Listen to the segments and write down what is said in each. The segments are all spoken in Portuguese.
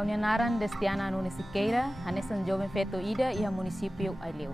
Unhanaran deste ano no Siqueira, a Nessan Jovem Feto Ida e a município Aileu.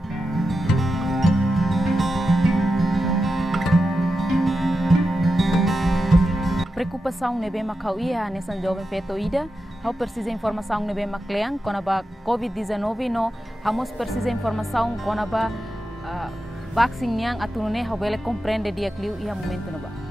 Preocupação nebe macauia nessa jovem feito ida, how precisa informação nebe maclean, quando a COVID-19 no, hamos precisa informação quando a uh, vaccine yang atunune how bele compreende dia clio e a momento no ba.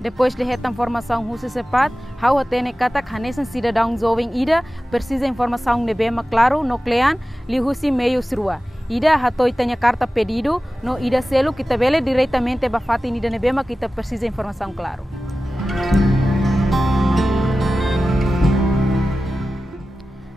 Depois de reta informação russa sepat, how atene katak hanesan cidadão jovem ida, precisa informação nebe claro, no clean, li husi meio srua. Ida hatoi tanya carta pedido, no ida selo kita bele diretamente bafati ida nebema kita precisa informação claro.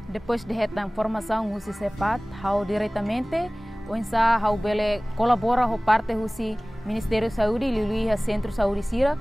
Depois de reta informação husi sepat, how diretamente onsa how bele colabora ho parte husi Ministério de Saúde lului ha Centro Saúde Sira,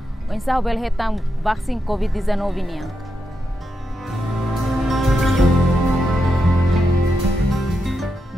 bele retam vacina COVID-19 niang.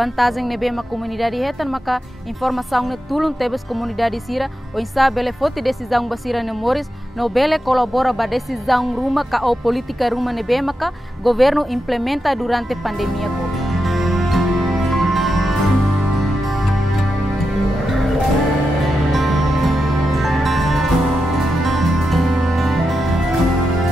vantagem nebe uma comunidade. Retan maka informação ne tulun tebes comunidade sira. O insa bele foti decisão basira ne moris no bele colabora ba decisão ruma ka o política ruma nebe maka governo implementa durante pandemia